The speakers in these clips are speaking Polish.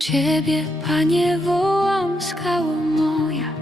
Ciebie, Panie, wołam, skało moja.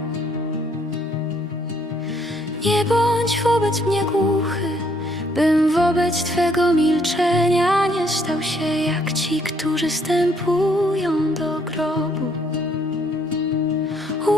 Nie bądź wobec mnie głuchy, bym wobec Twego milczenia nie stał się jak ci, którzy stępują do grobu.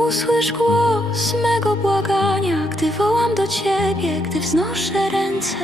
Usłysz głos mego błagania, gdy wołam do Ciebie, gdy wznoszę ręce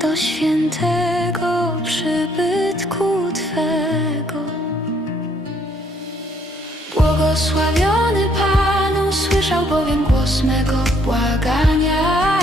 do świętego przybytku Twego. Błogosławiony Pan usłyszał bowiem głos mego błagania.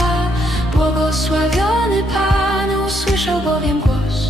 Błogosławiony Pan usłyszał bowiem głos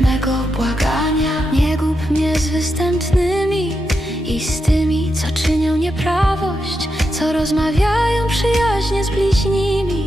mego błagania. Nie gub mnie z występnymi i z tymi, co czynią nieprawość, co rozmawiają przyjaźnie z bliźnimi,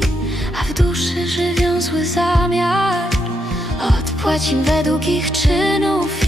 a w duszy żywią zły zamiar. Odpłać im według ich czynów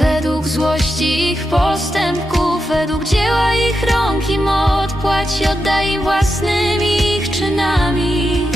według złości ich postępków, według dzieła ich rąk im odpłać oddaj im własnymi ich czynami.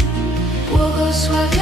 Błogosławiony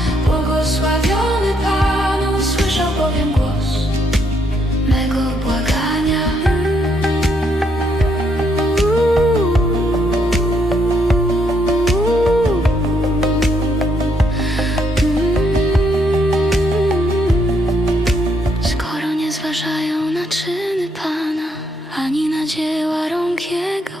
na czyny Pana, ani na dzieła rąk Jego,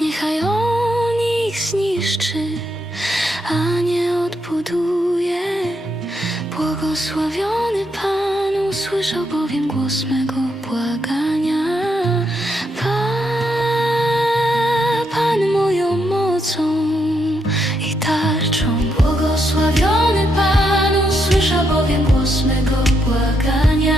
niechaj On ich zniszczy, a nie odbuduje. Błogosławiony Pan usłyszał bowiem głos mego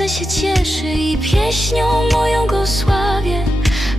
serce się cieszy i pieśnią moją Go sławię.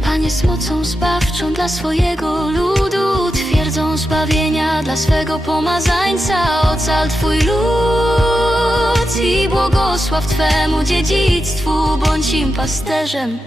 Pan jest mocą zbawczą dla swojego ludu, twierdzą zbawienia dla swego pomazańca. Ocal Twój lud i błogosław Twemu dziedzictwu, bądź im pasterzem.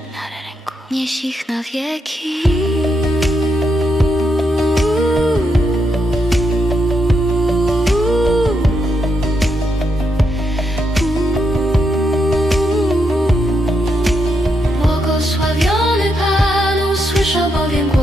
Nieś ich na wieki.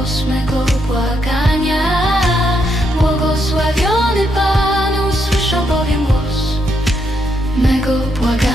Głos mego błagania. Błogosławiony Pan usłyszał bowiem głos mego błagania.